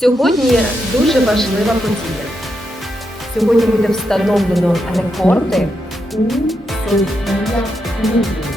Сьогодні дуже важлива подія. Сьогодні буде встановлено рекорди у Софія Лігі.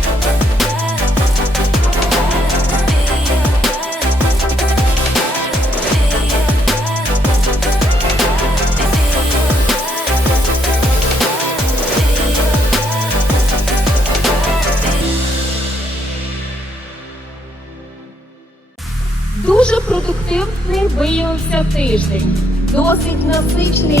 Дуже продуктивним виявився тиждень, досить насичний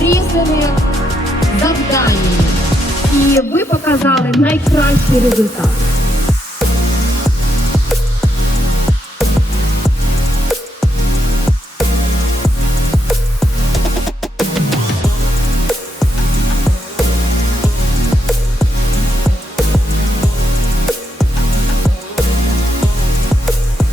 різними завданнями. І ви показали найкращий результат.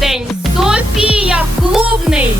Тиждень Софія Клубний